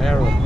Terrible.